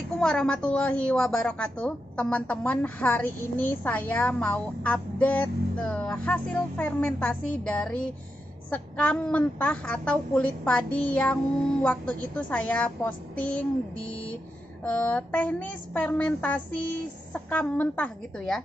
Assalamualaikum warahmatullahi wabarakatuh. Teman-teman hari ini saya mau update uh, hasil fermentasi dari sekam mentah atau kulit padi yang waktu itu saya posting di uh, teknis fermentasi sekam mentah gitu ya.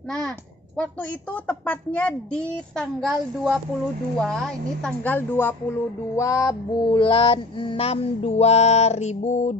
Nah waktu itu tepatnya di tanggal 22 ini tanggal 22 bulan 6 2021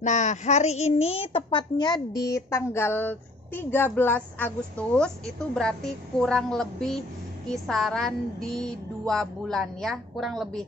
nah hari ini tepatnya di tanggal 13 Agustus itu berarti kurang lebih kisaran di dua bulan ya kurang lebih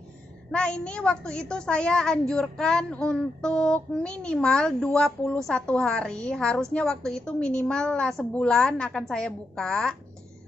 Nah ini waktu itu saya anjurkan untuk minimal 21 hari. Harusnya waktu itu minimal sebulan akan saya buka.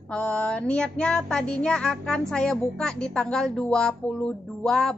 E, Niatnya tadinya akan saya buka di tanggal 22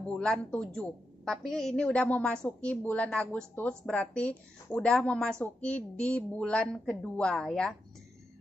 bulan 7 Tapi ini udah memasuki bulan Agustus berarti udah memasuki di bulan kedua ya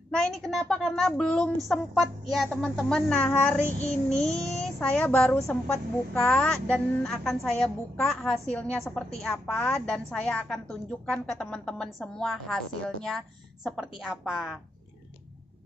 Nah ini kenapa? Karena belum sempat. Ya teman-teman. Nah hari ini saya baru sempat buka dan akan saya buka hasilnya seperti apa Dan saya akan tunjukkan ke teman-teman semua hasilnya seperti apa.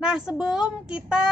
Nah sebelum kita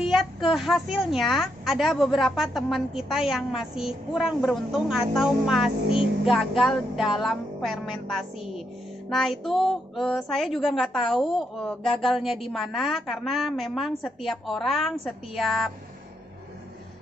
lihat ke hasilnya Ada beberapa teman kita yang masih kurang beruntung atau masih gagal dalam fermentasi Nah itu uh, saya juga nggak tahu uh, gagalnya di mana karena memang setiap orang, setiap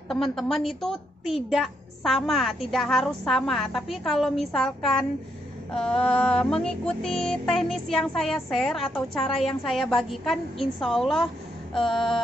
teman-teman itu tidak sama, tidak harus sama. Tapi kalau misalkan uh, mengikuti teknis yang saya share atau cara yang saya bagikan, insya Allah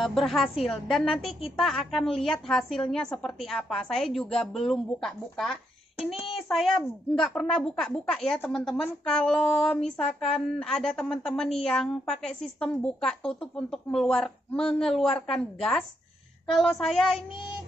berhasil. Dan nanti kita akan lihat hasilnya seperti apa. Saya juga belum buka-buka ini saya nggak pernah buka-buka ya teman-teman. Kalau misalkan ada teman-teman yang pakai sistem buka tutup untuk meluar, mengeluarkan gas kalau saya ini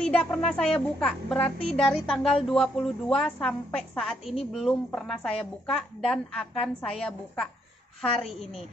tidak pernah saya buka. Berarti dari tanggal 22 sampai saat ini belum pernah saya buka dan akan saya buka hari ini.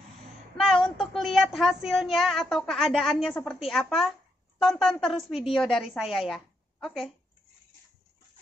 Nah untuk lihat hasilnya atau keadaannya seperti apa tonton terus video dari saya ya. Oke. okay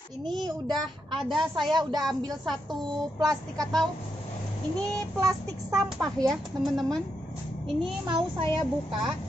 ini udah ada saya udah ambil satu plastik atau ini plastik sampah ya teman-teman. Ini mau saya buka.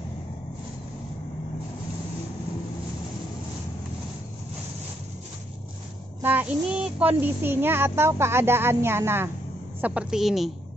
Nah ini kondisinya atau keadaannya. Nah seperti ini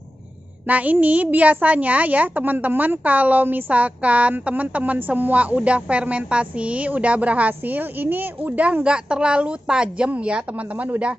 Nah ini biasanya ya teman-teman kalau misalkan teman-teman semua udah fermentasi, udah berhasil, ini udah nggak terlalu tajam ya teman-teman, udah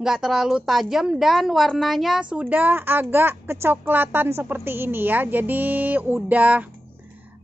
nggak terlalu tajam dan warnanya sudah agak kecoklatan seperti ini ya. Jadi udah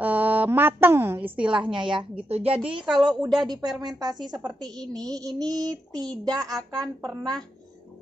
e, mateng istilahnya ya gitu. Jadi kalau udah difermentasi seperti ini, ini tidak akan pernah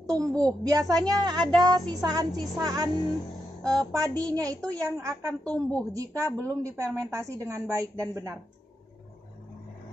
tumbuh. Biasanya ada sisaan-sisaan e, padinya itu yang akan tumbuh jika belum difermentasi dengan baik dan benar.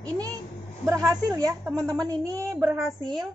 Ini berhasil ya, teman-teman. Ini berhasil.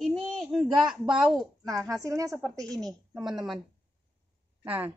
Ini enggak bau. Nah, hasilnya seperti ini, teman-teman. Nah,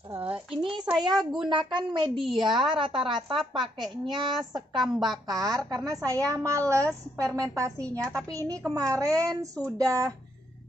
Uh, ini saya gunakan media rata-rata pakainya sekam bakar karena saya males fermentasinya. Tapi ini kemarin sudah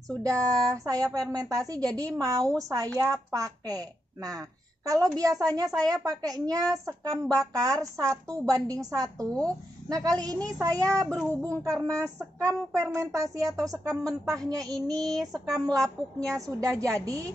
sudah saya fermentasi jadi mau saya pakai. Nah kalau biasanya saya pakainya sekam bakar satu banding satu. Nah kali ini saya berhubung karena sekam fermentasi atau sekam mentahnya ini sekam lapuknya sudah jadi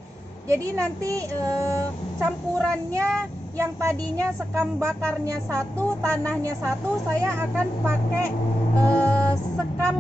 jadi nanti e, campurannya yang tadinya sekam bakarnya satu tanahnya satu saya akan pakai e, sekam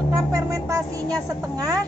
sekam fermentasinya setengah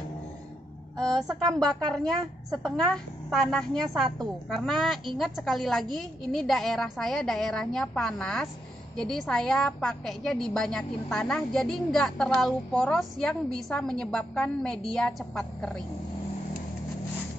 e, sekam bakarnya setengah tanahnya satu. Karena ingat sekali lagi ini daerah saya daerahnya panas jadi saya pakainya dibanyakin tanah jadi nggak terlalu poros yang bisa menyebabkan media cepat kering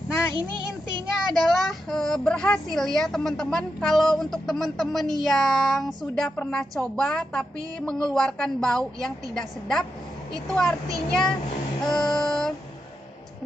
Nah ini intinya adalah e, berhasil ya teman-teman. Kalau untuk teman-teman yang sudah pernah coba tapi mengeluarkan bau yang tidak sedap Itu artinya e,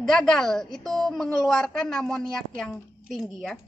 gagal. Itu mengeluarkan amoniak yang tinggi ya.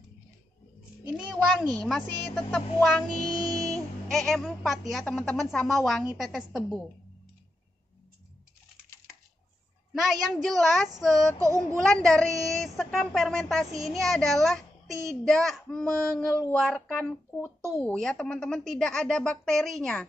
Ini wangi, masih tetap wangi EM4 ya teman-teman sama wangi tetes tebu Nah, yang jelas eh, keunggulan dari sekam fermentasi ini adalah tidak mengeluarkan kutu ya, teman-teman, tidak ada bakterinya.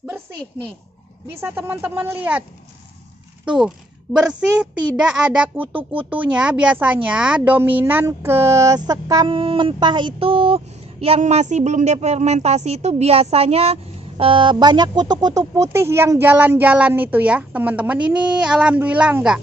Bersih nih. Bisa teman-teman lihat. Tuh, bersih tidak ada kutu-kutunya. Biasanya dominan ke sekam mentah itu yang masih belum difermentasi itu biasanya e, banyak kutu-kutu putih yang jalan-jalan itu ya teman-teman. Ini alhamdulillah enggak.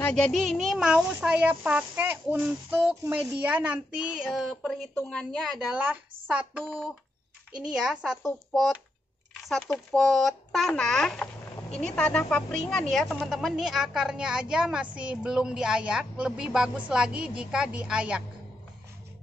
Nah jadi ini mau saya pakai untuk media nanti e, perhitungannya adalah satu ini ya satu pot satu pot tanah. Ini tanah papringan ya teman-teman. Nih akarnya aja masih belum diayak. Lebih bagus lagi jika diayak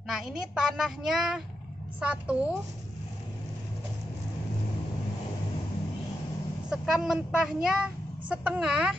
nah ini tanahnya satu. Sekam mentahnya setengah.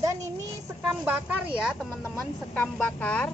Dan ini sekam bakar ya teman-teman sekam bakar.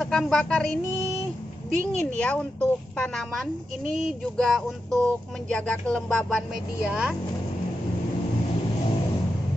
Sekam bakar ini dingin ya untuk tanaman. Ini juga untuk menjaga kelembaban media.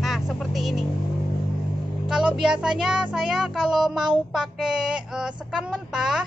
Nah seperti ini kalau biasanya saya kalau mau pakai e, sekam mentah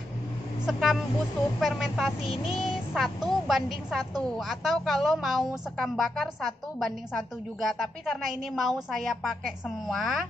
sekam busuk fermentasi ini satu banding satu. Atau kalau mau sekam bakar satu banding satu juga. Tapi karena ini mau saya pakai semua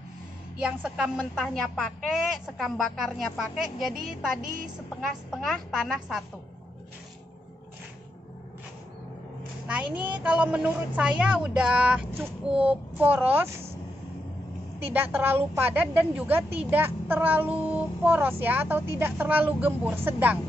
yang sekam mentahnya pakai sekam bakarnya pakai jadi tadi setengah-setengah tanah satu. Nah ini kalau menurut saya udah cukup poros tidak terlalu padat dan juga tidak terlalu poros ya atau tidak terlalu gembur sedang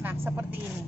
nah seperti ini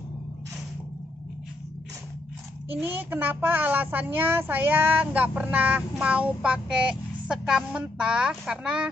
ini kenapa alasannya saya nggak pernah mau pakai sekam mentah karena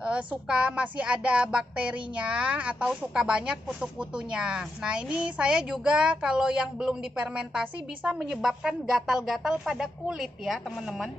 e, suka masih ada bakterinya atau suka banyak kutu-kutunya. Nah, ini saya juga kalau yang belum difermentasi bisa menyebabkan gatal-gatal pada kulit ya, teman-teman.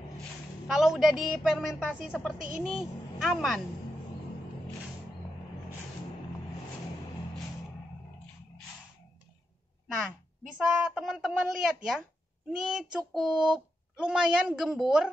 Kalau udah difermentasi seperti ini aman. Nah, bisa teman-teman lihat ya. Ini cukup lumayan gembur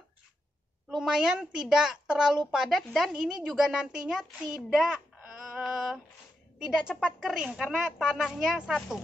lumayan tidak terlalu padat dan ini juga nantinya tidak uh, tidak cepat kering karena tanahnya satu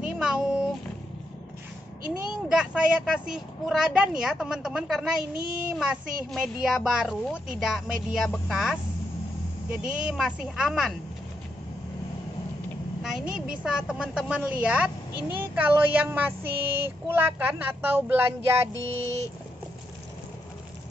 ini mau ini enggak saya kasih puradan ya teman-teman karena ini masih media baru tidak media bekas. Jadi masih aman. Nah ini bisa teman-teman lihat Ini kalau yang masih kulakan atau belanja di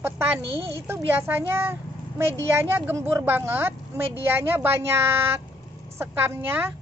petani Itu biasanya medianya gembur banget Medianya banyak sekamnya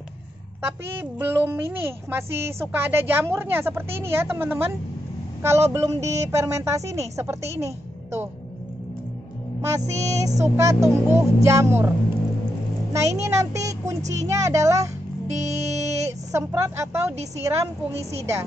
Tapi belum ini masih suka ada jamurnya seperti ini ya teman-teman Kalau belum difermentasi nih seperti ini Tuh Masih suka tumbuh jamur Nah ini nanti kuncinya adalah disemprot atau disiram fungisida.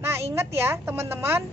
Nah, ingat ya, teman-teman,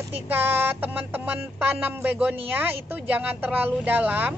ketika teman-teman tanam begonia itu jangan terlalu dalam.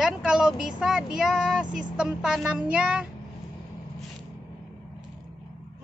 Dan kalau bisa dia sistem tanamnya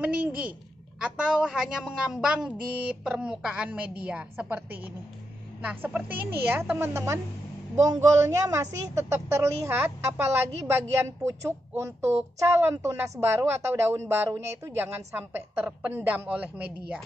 meninggi atau hanya mengambang di permukaan media seperti ini. Nah, seperti ini ya, teman-teman. Bonggolnya masih tetap terlihat, apalagi bagian pucuk untuk calon tunas baru atau daun barunya itu jangan sampai terpendam oleh media.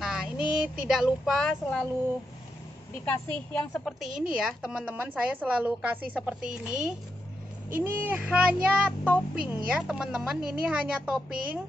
Nah, ini tidak lupa selalu dikasih yang seperti ini ya, teman-teman. Saya selalu kasih seperti ini. Ini hanya topping ya teman-teman. Ini hanya topping.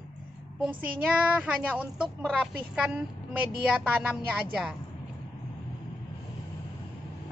Fungsinya hanya untuk merapihkan media tanamnya aja.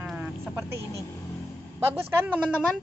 Nah seperti ini. Bagus kan teman-teman?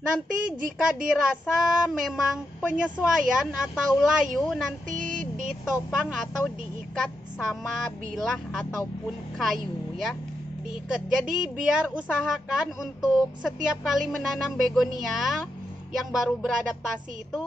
Nanti jika dirasa memang penyesuaian atau layu nanti ditopang atau diikat sama bilah ataupun kayu ya diikat. Jadi biar usahakan untuk setiap kali menanam begonia yang baru beradaptasi itu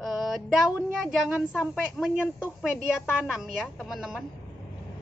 eh, daunnya jangan sampai menyentuh media tanam ya teman-teman.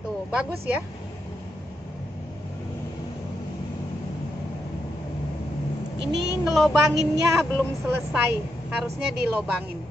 Tuh bagus ya. Ini ngelobanginnya belum selesai harusnya dilobangin.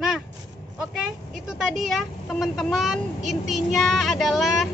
Nah oke okay, itu tadi ya teman-teman. Intinya adalah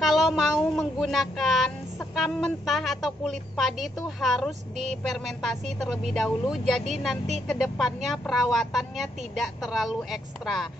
kalau mau menggunakan sekam mentah atau kulit padi itu harus difermentasi terlebih dahulu jadi nanti ke depannya perawatannya tidak terlalu ekstra.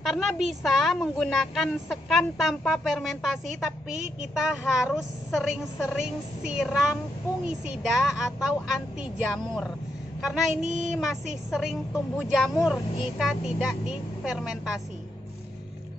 Karena bisa menggunakan sekam tanpa fermentasi tapi kita harus sering-sering siram fungisida atau anti jamur. Karena ini masih sering tumbuh jamur jika tidak difermentasi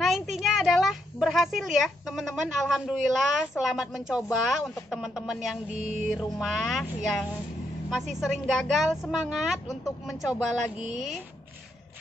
nah intinya adalah berhasil ya teman-teman Alhamdulillah selamat mencoba untuk teman-teman yang di rumah yang masih sering gagal semangat untuk mencoba lagi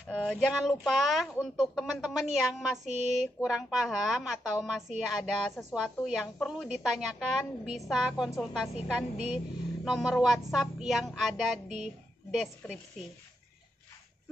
Eh, jangan lupa untuk teman-teman yang masih kurang paham atau masih ada sesuatu yang perlu ditanyakan bisa konsultasikan di nomor WhatsApp yang ada di deskripsi.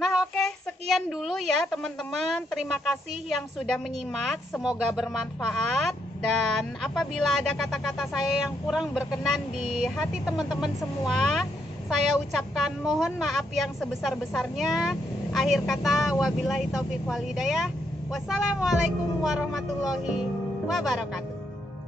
Nah oke sekian dulu ya teman-teman terima kasih yang sudah menyimak semoga bermanfaat dan apabila ada kata-kata saya yang kurang berkenan di hati teman-teman semua saya ucapkan mohon maaf yang sebesar-besarnya Akhir kata wabillahi taufiq wal hidayah. Wassalamualaikum warahmatullahi wabarakatuh.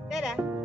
Dadah.